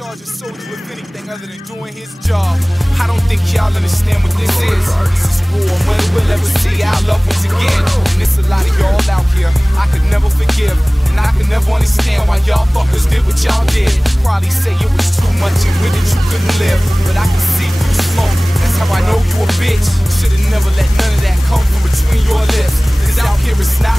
charge a soldier with anything other than doing his job. I don't think y'all understand what this is. This is war. When we'll ever see our loved ones again. And it's a lot of y'all out here I could never forgive. And I could never understand why y'all fuckers did what y'all did. Probably say it was too much and with it you couldn't live. But I can see through smoke. That's how I know you a bitch. Should've never let none of that come from between your lips. Cause out here it's not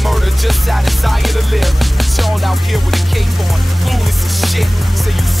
murder, just our desire to live. Y'all out here with a cape on, clueless as shit.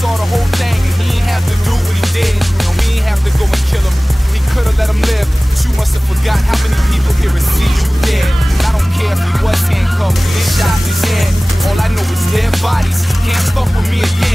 Saw the whole thing and he ain't have to do what he did. No, we ain't have to go and kill him. He could've let him live, but you must have forgot how many people here have seen you dead. I don't care if he was handcuffed, then shot in his head. All I know is dead bodies. Can't fuck with me again.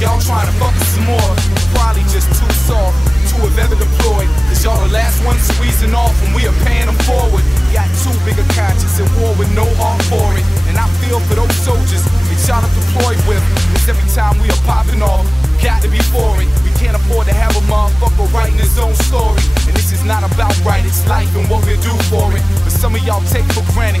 Y'all trying to fuck us some more. Probably just too soft to have ever deployed. Cause y'all the last ones squeezing off and we are paying them forward. Got too big a conscience at war with no heart for it. And I feel for those soldiers that y'all are deployed with. Cause every time we are popping off, got to be for it. We can't afford to have a motherfucker writing his own story. And this is not about right, it's life and what we do for it. But some of y'all take for granted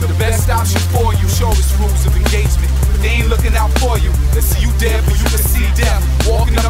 the best option for you. Show us rules of engagement. But they ain't looking out for you. They see you dead, but you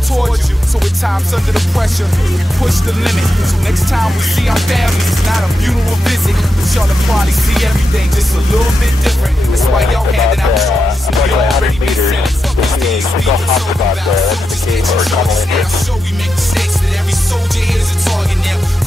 towards you. So at times under the pressure, we push the limit. So next time we see our families, it's not a funeral visit. But y'all will probably see everything just a little bit different. That's why y'all handing out charges. We already been sentenced. Fuck these people talking about soldiers get your charges now. Sure we make mistakes, here's a target now. We.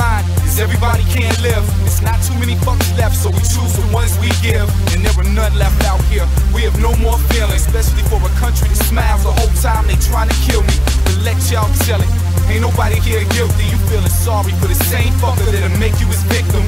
Line is everybody can't live. It's not too many fucks left, so we choose the ones we give. And there are none left out here. We have no more feelings, especially for a country that smiles the whole time they trying to kill me. But let y'all tell it. Ain't nobody here guilty. You feeling sorry for the same fucker that'll make you his victim.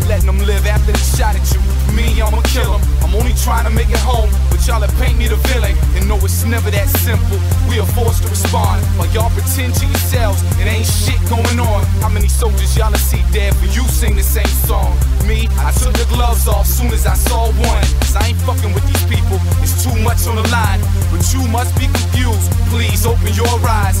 Letting them live after they shot at you. Me, I'ma kill him. I'm only trying to make it home. But y'all that paint me the villain and no, it's never that simple. We are forced to respond while y'all pretend to yourselves it ain't shit going on. How many soldiers y'all have see dead for you sing the same song? Me, I took the gloves off soon as I saw one. Cause I ain't fucking with these people. It's too much on the line. But you must be confused. Please open your eyes.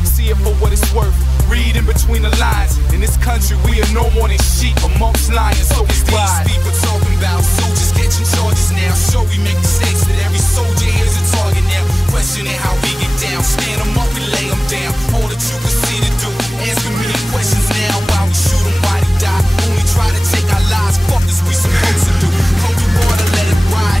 See it for what it's worth. Read in between the lines. In this country, we are no more than sheep amongst lions. So it's these people talking about soldiers catching charges now. Sure, we make mistakes, but every soldier here's a target now. Questioning how we get down. Stand them up, we lay them down. All that you can see to do. Asking me questions now while we shoot them, why they die. Only try to take our lives. Fuck is we supposed to do? Come through water, let it ride.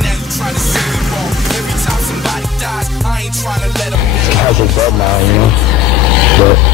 Now you trying to say we wrong. Every time somebody dies, I ain't trying to let them Guys are dead now, you know. But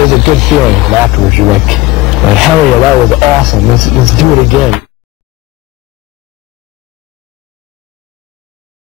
was, a good feeling. Afterwards, you're like, like, hell yeah, that was awesome. Let's let's do it again.